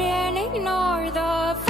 And ignore the